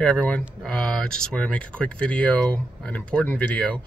Hey everyone, I uh, just want to make a quick video, an important video,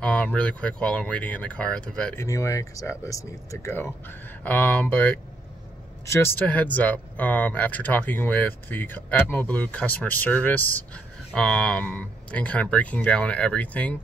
um, really quick while I'm waiting in the car at the vet anyway, because Atlas needs to go. Um, but just a heads up, um, after talking with the Atmoblue customer service um, and kind of breaking down everything,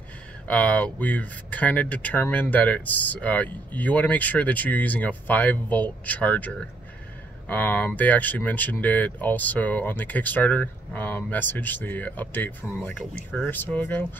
uh, we've kind of determined that it's, uh, you want to make sure that you're using a 5 volt charger. Um, they actually mentioned it also on the Kickstarter um, message, the update from like a week or so ago.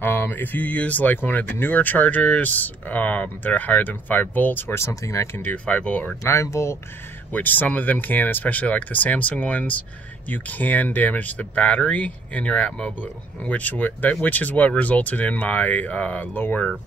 Um, if you use like one of the newer chargers um, that are higher than 5 volts or something that can do 5 volt or 9 volt, which some of them can, especially like the Samsung ones, you can damage the battery in your Atmoblue, which that which is what resulted in my uh, lower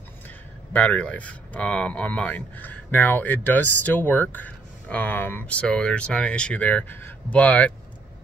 battery life um, on mine. Now it does still work. Um, so there's not an issue there. But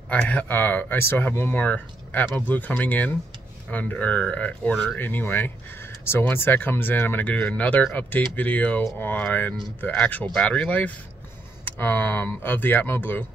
I uh, I still have one more Atmoblue coming in under uh, order anyway. So once that comes in, I'm gonna do another update video on the actual battery life um, of the Atmoblue.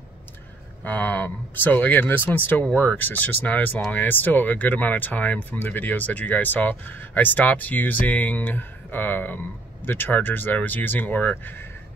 Um, so again, this one still works. It's just not as long and it's still a good amount of time from the videos that you guys saw. I stopped using um, the chargers that I was using or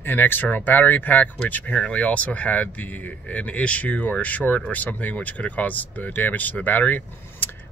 an external battery pack, which apparently also had the an issue or a short or something which could have caused the damage to the battery.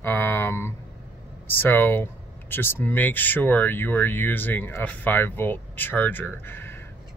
Um, so just make sure you are using a 5 volt charger.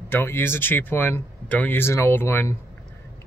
Don't use a cheap one. Don't use an old one.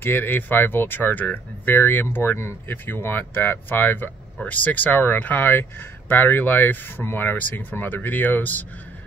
Get a 5 volt charger. Very important if you want that 5 or 6 hour on high battery life from what I was seeing from other videos.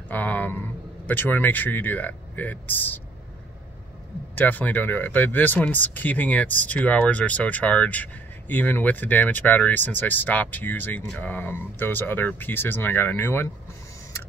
Um, but you want to make sure you do that. It's definitely don't do it. But this one's keeping its two hours or so charge, even with the damaged battery since I stopped using um, those other pieces and I got a new one.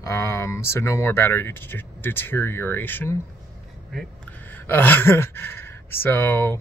Um, so no more battery deterioration, right? Uh, so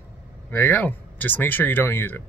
there you go. Just make sure you don't use it.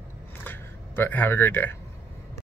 But have a great day.